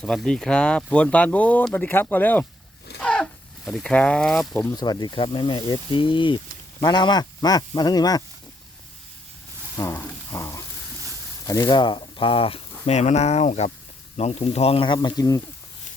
สวัสดีครับบวนปานบูธสวัสดีครับก่อนเร็วสวัสดีครับ ผมสวัสดีครับแม่แม่เอฟซีมานามามามาทั้งนี้มาอ่าอ่าอันนี้ก็พาแม่มะนาวกับน้องถุงทองนะครับ มากิน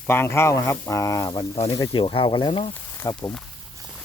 ฟางข้าวนะครับ อ่า วันตอนนี้ก็เกี่ยวข้าวกันแล้วเนาะครับ ผม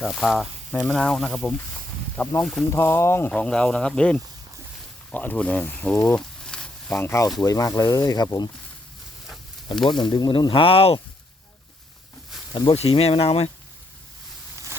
ก็พาแม่มะนาวนะครับ ผมกับน้องถุงทองของเรานะครับเบนก็ทุนเนี่ยโอ้ฟางข้าวสวยมากเลยครับ ผม พันบดหนึ่งดึงไปนุ่นเท้าพันบดสีแม่มะนาวไหม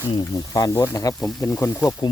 อืมฟานบดนะครับ ผมเป็นคนควบคุม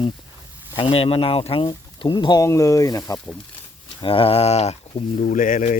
ทั้งแม่มะนาวทั้งถุงทองเลยนะครับ ผมอ่าคุมดูแลเลย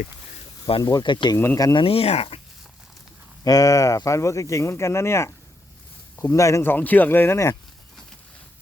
ฟานบดก็เจ๋งเหมือนกันนะเนี่ยเออฟานบดก็เจ๋งเหมือนกันนะเนี่ย คุมได้ทั้งสองเชือกเลยนะเนี่ย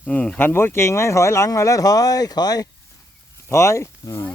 อืมฟันบดเก่งไหมถอยหลังมาแล้วถอยถอยถอย อืม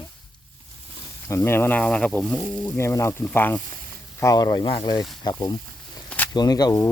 มันแม่มะนาวนะครับผมอู้แม่มะนาวกินฟาง ข้าวอร่อยมากเลยครับ ผม ช่วงนี้ก็อู้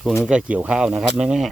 ช่วงนี้ก็เกี่ยวข้าวนะครับแม่แม่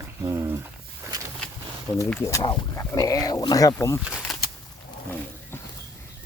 ช่วงนี้ก็เกี่ยวข้าวแล้วนะครับ ผม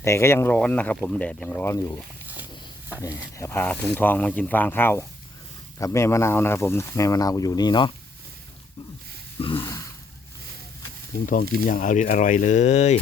แต่ก็ยังร้อนนะครับ ผมแดดยังร้อนอยู่นี่เดี๋ยวพาถุงทองมากินฟางข้าวกับแม่มะนาวนะครับ ผมแม่มะนาวก็อยู่นี่เนาะถุงทองกินอย่างอร่อยอร่อยเลย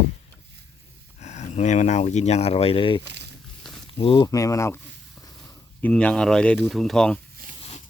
แม่มะนาวก็กินอย่างอร่อยเลย โอ้แม่มะนาวกินอย่างอร่อยเลยดูทุงทอง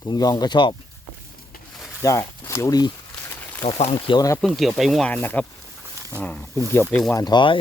ทุงยองก็ชอบย่าเขียวดีก็ฟังเขียวนะครับ เพิ่งเกี่ยวไปเมื่อวานนะครับ อ่าเพิ่งเกี่ยวไปเมื่อวานถอย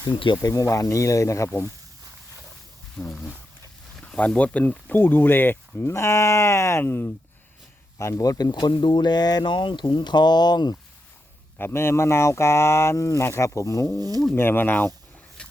เพิ่งเกี่ยวไปเมื่อวานนี้เลยนะครับ ผมอืมปานโบดเป็นผู้ดูแลนั่นปานโบดเป็นคนดูแลน้องถุงทอง กับแม่มะนาวกันนะครับ ผมนู้นแม่มะนาว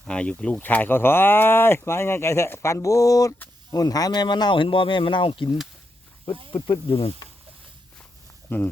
อ่าอยู่กับลูกชายเขาถอยมายังไงไก่แทะฟันบูดนู่นหายแม่มะนาวเห็นบ่แม่มะนาวกินปึ๊ดปึ๊ดปึ๊ดอยู่นั่นอืม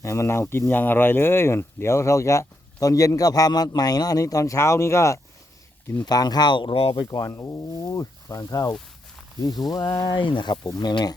แม่มะนาวกินอย่างอร่อยเลยนั่นเดี๋ยวเราจะตอนเย็นก็พามาใหม่นะอันนี้ตอนเช้านี้ก็กินฟางข้าวรอไปก่อนโอ้ยฟางข้าวสวยๆนะครับ ผมแม่แม่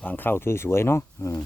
ฟางข้าวสวยๆเนาะอืม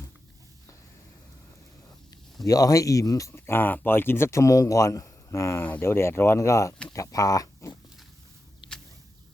เดี๋ยวเอาให้อิ่ม อ่า ปล่อยกินสักชั่วโมงก่อน อ่าเดี๋ยวแดดร้อนก็จะพา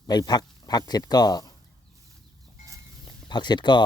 ไปพักพักเสร็จก็ พักเสร็จก็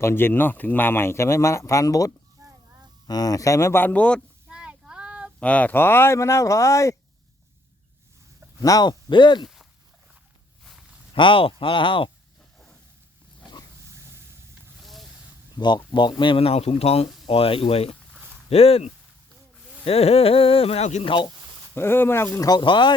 ตอนเย็นเนาะถึงมาใหม่ใช่ไหมมาพานโบดใช่ครับอ่าใช่ไหมพานโบดใช่ครับเออถอยมาเน่าถอยเน่าเบินเฮาเอาละเฮาบอกบอกแม่มะนาวถุงทองอ่อยอวยเบิน เฮ้ยเฮ้ยเฮ้ยมะนากินเขาเฮ้ยเฮ้ยมะนากินเขาถอย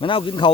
มะนากินเขา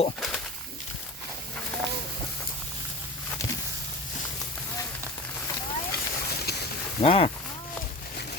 มา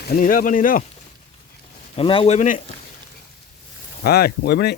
อันนี้เด้อมานี่เด้อมะนาวอวยมนี่ไปอวยมนี่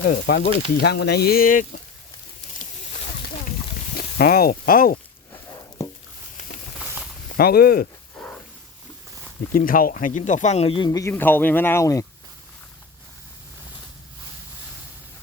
เออฟานบดขี่ทางไปไหนอีกเอาเอาเอาเออ กินเขาให้กินตัวฟังยิ่งไปกินเขาวไม่มะนาวนี่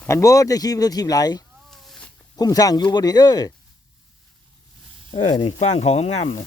พันโบจะขี่ไปตัวทีบไหล คุ้มสร้างอยู่บ่นี่เอ้ยเออนี่ฟางของงามๆนี่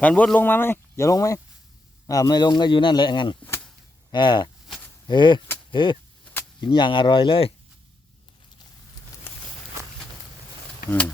พันโบลงมาไหมอย่าลงไหมอ่าไม่ลงก็อยู่นั่นแหละงั้นเออเออเออกินอย่างอร่อยเลย อืม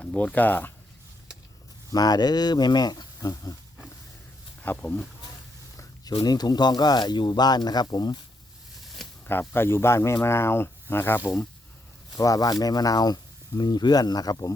ผ่านโบสก็ มาเด้อแม่แม่ครับผมช่วงนี้ถุงทองก็อยู่บ้านนะครับ ผมครับก็อยู่บ้านแม่มะนาวนะครับ ผม เพราะว่าบ้านแม่มะนาวมีเพื่อนนะครับ ผม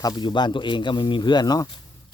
ถ้าไปอยู่บ้านตัวเองก็ไม่มีเพื่อนเนาะ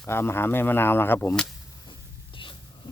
ก็มาหาแม่มะนาวนะครับ ผม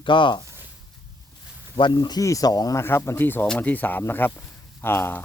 ก็วันที่สองนะครับ วันที่สองวันที่สามนะครับ อ่า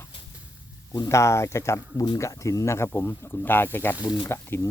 คุณตาจะจัดบุญกระถินนะครับผมคุณตาจะจัดบุญกระถิน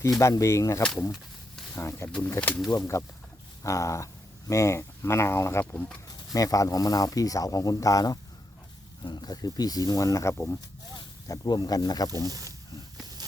ที่บ้านเบงนะครับ ผมจัดบุญกระถินร่วมกับแม่มะนาวนะครับ ผมแม่ฟานของมะนาวพี่สาวของคุณตาเนาะก็คือพี่ศรีนวลนะครับ ผมจัดร่วมกันนะครับ ผม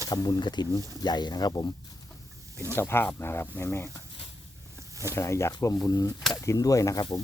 ทำบุญกระถินใหญ่นะครับ ผมเป็นเจ้าภาพนะครับ แม่แม่ๆถ้าใครอยากร่วมบุญกระถินด้วยนะครับ ผม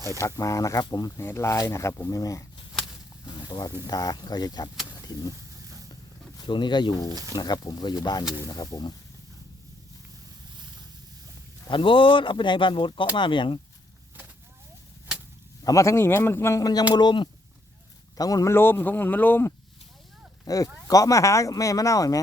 คอยทักมานะครับ ผมในไลน์นะครับ ผมแม่แม่ ว่าคุณตาก็จะจัดกระถิน ช่วงนี้ก็อยู่นะครับ ผมก็อยู่บ้านอยู่นะครับ ผมผ่านโบสเอาไปไหนผ่านโบสเกาะมาเป็นหยังเอามาทั้งนี้ไหมมันมันมันยังมาลมทั้งนู้นมันลมทั้งนู้นมันลมเออเกาะมาหาแม่มะนาวเห็นไหม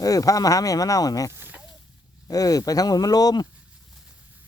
เออพามาหาแม่มะนาวเห็นไหมเออ ไปทั้งนู้นมันลม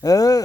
เออ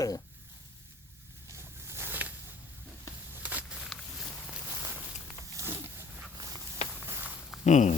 อืม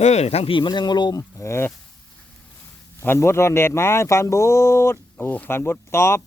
เออทั้งพี่มันยังมาลมเออฟันบดร้อนแดดไหมฟันบดโอ้ฟันบดตอบ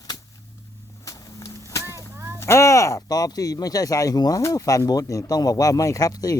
เออ ตอบสิไม่ใช่ใส่หัวฟันบดนี่ต้องบอกว่าไม่ครับสิ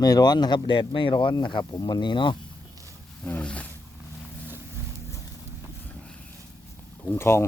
ไม่ร้อนนะครับ แดดไม่ร้อนนะครับ ผมวันนี้เนาะถุงทอง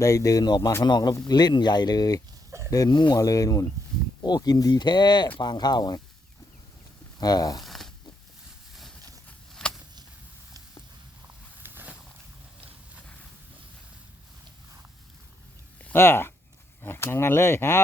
ได้เดินออกมาข้างนอกแล้วเล่นใหญ่เลย เดินมั่วเลยนู่น โอ้กินดีแท้ฟางข้าวไง เออเออนั่งนั่นเลยเอา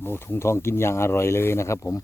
โมถุงทองกินอย่างอร่อยเลยนะครับผม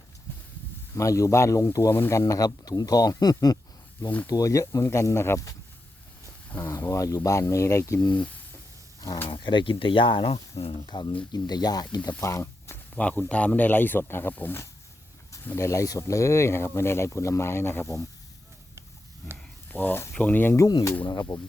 มาอยู่บ้านลงตัวเหมือนกันนะครับ ถุงทอง ลงตัวเยอะเหมือนกันนะครับอ่าเพราะว่าอยู่บ้านไม่ได้กินอ่าก็ได้กินแต่หญ้าเนาะทำกินแต่หญ้ากินแต่ฟางเพราะว่าคุณตาไม่ได้ไลฟ์สดนะครับ ผมไม่ได้ไลฟ์สดเลยนะครับ ไม่ได้ไลฟ์ผลไม้นะครับ ผมพราะช่วงนี้ยังยุ่งอยู่นะครับ ผม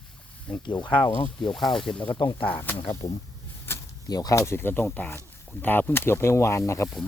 ยังเกี่ยวข้าวเนาะเกี่ยวข้าวเสร็จแล้วก็ต้องตากนะครับ ผม เกี่ยวข้าวเสร็จก็ต้องตาก คุณตาเพิ่งเกี่ยวไปเมื่อวานนะครับ ผม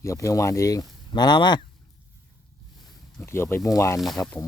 เกี่ยวไปเมื่อวานเอง มาแล้วมา เกี่ยวไปเมื่อวานนะครับ ผม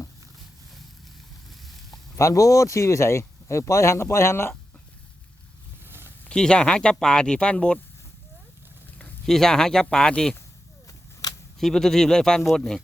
ฟันโบดชี้ไปใส่เออปล่อยหันละปล่อยหันละขี่ช้างหาจับป่าที่ฟันโบดขี่ช้างหาจับป่าที่ขี่ประตูทีเลยฟันโบดนี่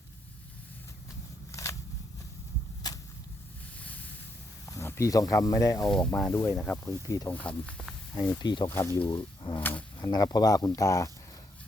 พี่ทองคำไม่ได้เอาออกมาด้วยนะครับพี่พี่ทองคำให้พี่ทองคำอยู่อ่านะครับ เพราะว่าคุณตา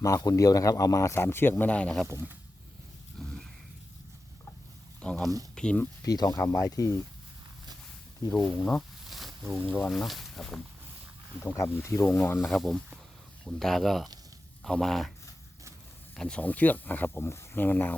มาคนเดียวนะครับ เอามาสามเชือกไม่ได้นะครับ ผม ต้องเอาพี่พี่ทองคำไว้ที่ที่โรงเนาะโรงนอนเนาะครับผมพี่ทองคำอยู่ที่โรงนอนนะครับ ผมคุณตาก็เอามากันสองเชือกนะครับผมแม่มะนาว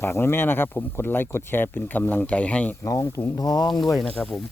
ฝากแม่แม่นะครับ ผมกดไลค์กดแชร์เป็นกำลังใจให้น้องถุงทองด้วยนะครับ ผม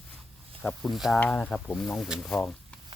กับคุณตานะครับ ผมน้องถุงทอง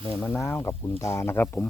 แม่มะนาวกับคุณตานะครับ ผม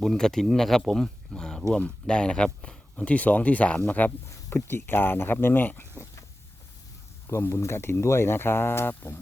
บุญกระถินนะครับ ผมมาร่วมได้นะครับ วันที่สองที่สามนะครับ พฤศจิกานะครับแม่แม่ร่วมบุญกระถินด้วยนะครับ ผม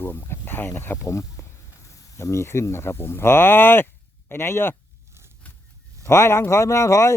ร่วมกันได้นะครับ ผมจะมีขึ้นนะครับ ผมถอยไปไหนเยอะถอยหลังถอยไม่ต้องถอย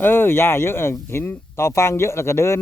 เออหญ้าเยอะห็นต่อฟางเยอะแล้วก็เดิน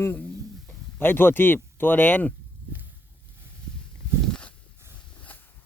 ไปทั่วที่ตัวแดน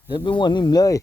เดินไปม้วนนิ่มเลย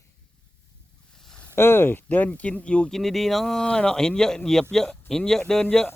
เออ เดินกินอยู่กินดีๆเนาะเนาะเห็นเยอะเหยียบเยอะเห็นเยอะเดินเยอะ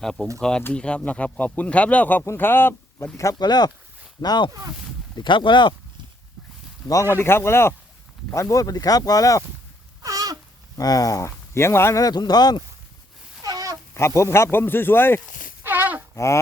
ครับผมสวัสดีครับนะครับ ขอบคุณครับแล้วขอบคุณครับสวัสดีครับกันแล้วนาวสวัสดีครับกันแล้วน้องสวัสดีครับกันแล้วปานโบดสวัสดีครับกันแล้วอ่าเสียงหวานนะถุงทองครับผมครับผมสวยๆอ่า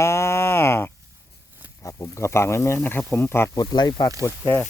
ครับผมก็ฝากไว้แม่นะครับ ผมฝากกดไลค์ฝากกดแชร์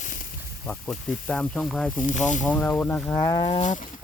ฝากกดติดตามช่องพายถุงทองของเรานะครับ